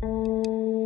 Música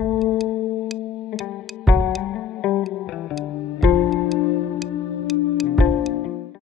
Música